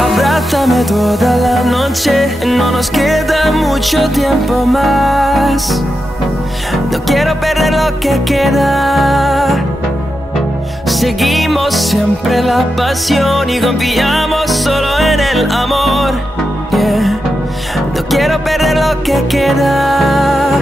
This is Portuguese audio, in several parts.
Abrázame toda la noche, no nos queda mucho tiempo más. No quiero perder lo que queda. Seguimos siempre la pasión y confiamos solo en el amor. No quiero perder lo que queda.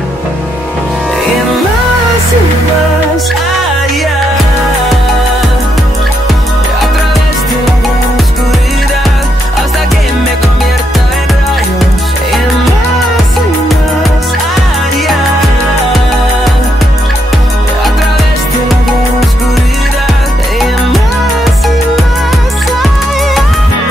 Y más y más allá.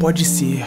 Pode ser.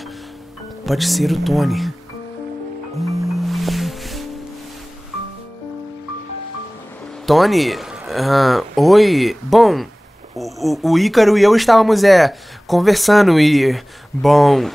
Pode ser o Tony. Tony, ah, oi. Bom, o, o- o Ícaro e eu estávamos é conversando e. Bom,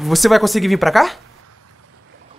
você vai conseguir vir pra cá?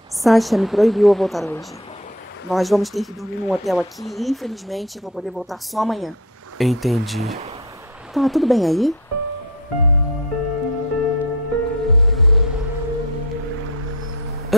Sasha me proibiu a voltar hoje. Nós vamos ter que dormir num hotel aqui e, infelizmente, eu vou poder voltar só amanhã. Entendi. Tá tudo bem aí?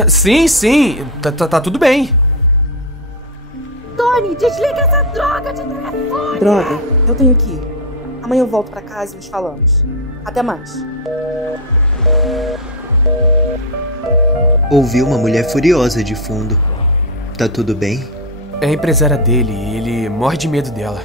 Sim, sim, tá, tá, tá tudo bem. Tony, desliga essa droga de telefone! Droga, eu tenho que ir. Amanhã eu volto pra casa e nos falamos. Até mais. Ouvi uma mulher furiosa de fundo. Tá tudo bem? É a empresária dele e ele morre de medo dela.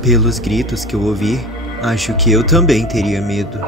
Pelos gritos que eu ouvi, acho que eu também teria medo.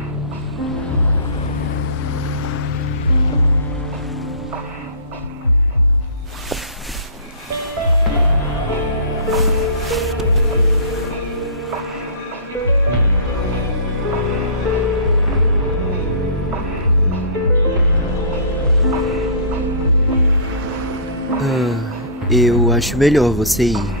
Ah, eu acho melhor você ir.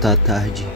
Tá tarde.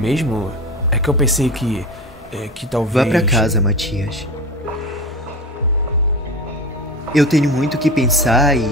Mesmo? É que eu pensei que. É, que talvez. Vá pra casa, Matias. Eu tenho muito o que pensar e.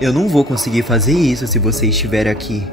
Eu não vou conseguir fazer isso se você estiver aqui.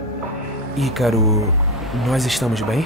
Ícaro, nós estamos bem?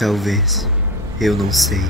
Talvez. Eu não sei.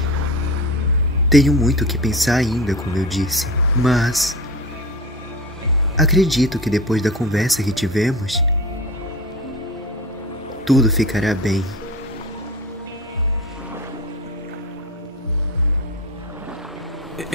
Tenho muito que pensar ainda, como eu disse. Mas. Acredito que depois da conversa que tivemos. Tudo ficará bem.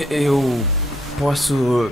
Eu. posso.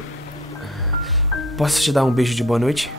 Posso te dar um beijo de boa noite?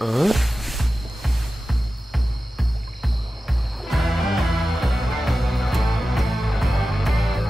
Hã?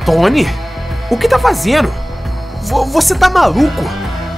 Tony? O que tá fazendo? Vo- você tá maluco?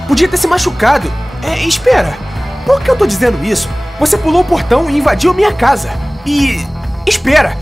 Podia ter se machucado. É, espera. Por que eu tô dizendo isso? Você pulou o portão e invadiu a minha casa. E. Espera!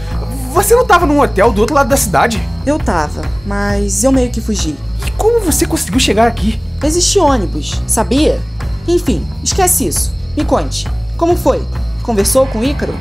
Você não tava num hotel do outro lado da cidade? Eu tava, mas eu meio que fugi. E como você conseguiu chegar aqui? Existe ônibus, sabia? Enfim, esquece isso. Me conte, como foi? Conversou com o Ícaro?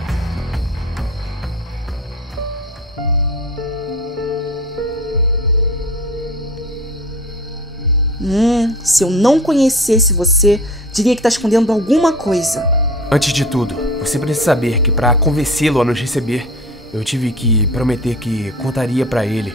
Hum, se eu não conhecesse você, diria que tá escondendo alguma coisa. Antes de tudo, você precisa saber que para convencê-lo a nos receber, eu tive que prometer que contaria pra ele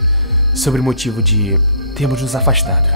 sobre o motivo de termos nos afastado.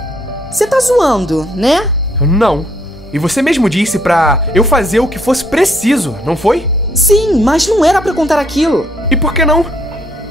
Você tá zoando, né? Não. E você mesmo disse pra eu fazer o que fosse preciso, não foi? Sim, mas não era pra contar aquilo. E por que não?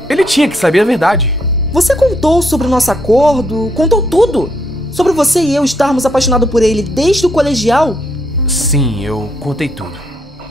Ele tinha que saber a verdade. Você contou sobre o nosso acordo, contou tudo. Sobre você e eu estarmos apaixonados por ele desde o colegial. Sim, eu contei tudo.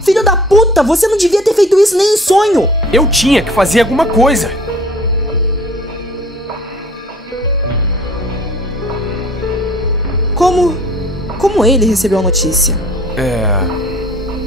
Filho da puta, você não devia ter feito isso nem em sonho. Eu tinha que fazer alguma coisa. Como. Como ele recebeu a notícia? É.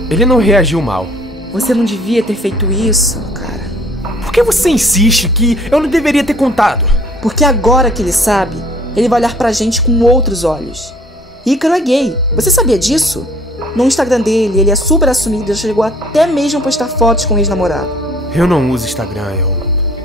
Ele não reagiu mal. Você não devia ter feito isso, cara. Por que você insiste que eu não deveria ter contado? Porque agora que ele sabe, ele vai olhar pra gente com outros olhos. Ícaro é gay. Você sabia disso? No Instagram dele, ele é super assumido e chegou até mesmo a postar fotos com o ex-namorado. Eu não uso Instagram, eu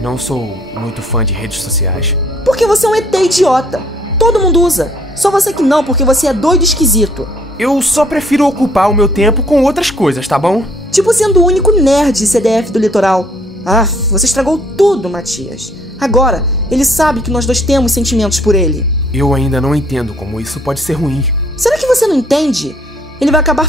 não sou muito fã de redes sociais. Porque você é um ET idiota. Todo mundo usa. Só você que não, porque você é doido e esquisito. Eu só prefiro ocupar o meu tempo com outras coisas, tá bom? Tipo sendo o único nerd CDF do litoral. Ah, você estragou tudo, Matias. Agora, ele sabe que nós dois temos sentimentos por ele. Eu ainda não entendo como isso pode ser ruim. Será que você não entende? Ele vai acabar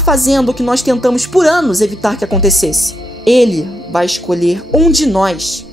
fazendo o que nós tentamos por anos evitar que acontecesse. Ele vai escolher um de nós.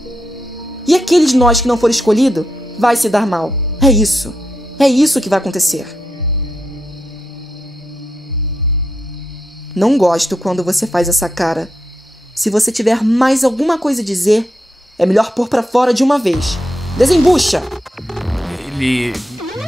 E aquele de nós que não for escolhido vai se dar mal. É isso. É isso que vai acontecer. Não gosto quando você faz essa cara. Se você tiver mais alguma coisa a dizer, é melhor pôr pra fora de uma vez. Desembucha! Ele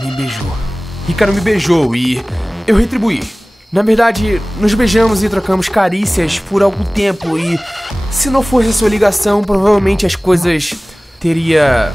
me beijou. Ricardo me beijou e eu retribuí. Na verdade, nos beijamos e trocamos carícias por algum tempo e se não fosse a sua ligação, provavelmente as coisas teria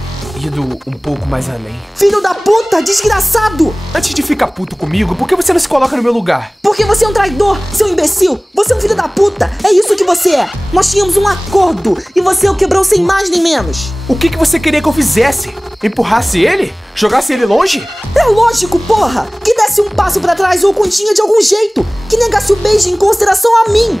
ido um pouco mais além. Filho da puta, desgraçado! Antes de ficar puto comigo, por que você não se coloca no meu lugar? Porque você é um traidor, seu imbecil! Você é um filho da puta! É isso que você é! Nós tínhamos um acordo e você o quebrou sem mais nem menos! O que, que você queria que eu fizesse? Empurrasse ele? Jogasse ele longe? É lógico, porra! Que desse um passo pra trás ou continha de algum jeito! Que negasse o beijo em consideração a mim!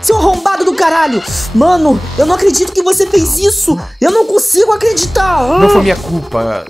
Seu arrombado do caralho! Mano, eu não acredito que você fez isso! Eu não consigo acreditar! Ah, Não foi minha culpa.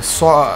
Só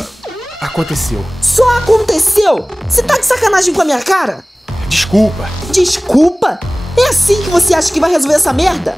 aconteceu. Só aconteceu! Você tá de sacanagem com a minha cara? Desculpa. Desculpa? É assim que você acha que vai resolver essa merda?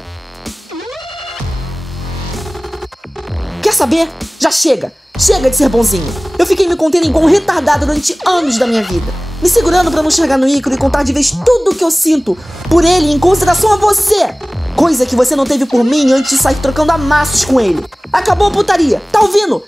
Saber? Já chega! Chega de ser bonzinho! Eu fiquei me contendo igual um retardado durante anos da minha vida. Me segurando pra não chegar no Ícaro e contar de vez tudo o que eu sinto por ele em consideração a você! Coisa que você não teve por mim antes de sair trocando amassos com ele. Acabou a putaria, tá ouvindo?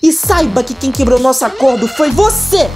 E saiba que quem quebrou nosso acordo foi você!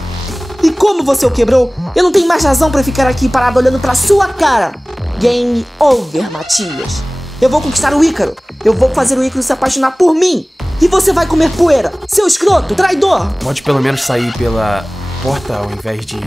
E como você o quebrou, eu não tenho mais razão pra ficar aqui parado olhando pra sua cara. Game over, Matias. Eu vou conquistar o Ícaro. Eu vou fazer o Ícaro se apaixonar por mim. E você vai comer poeira, seu escroto, traidor. Pode pelo menos sair pela porta ao invés de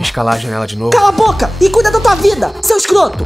escalar a janela de novo. Cala a boca e cuida da tua vida, seu escroto.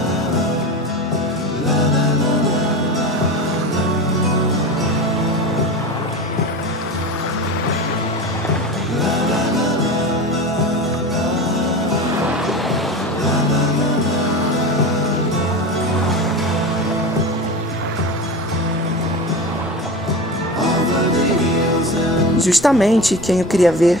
Justamente quem eu queria ver.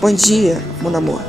Bom dia, meu amor.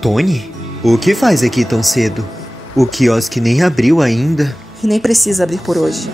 Tony? O que faz aqui tão cedo? O quiosque nem abriu ainda. E nem precisa abrir por hoje.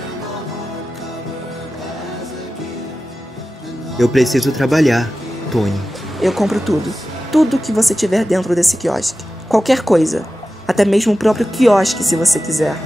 Eu preciso trabalhar, Tony. Eu compro tudo. Tudo que você tiver dentro desse quiosque. Qualquer coisa. Até mesmo o próprio quiosque, se você quiser.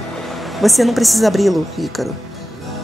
Você não precisa abri-lo, Ícaro.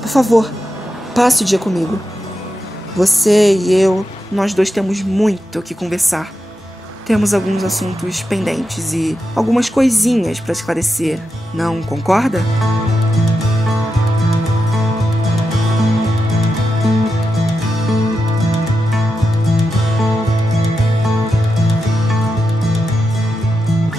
Por favor, passe o dia comigo. Você e eu, nós dois temos muito o que conversar. Temos alguns assuntos pendentes e algumas coisinhas para esclarecer. Não concorda?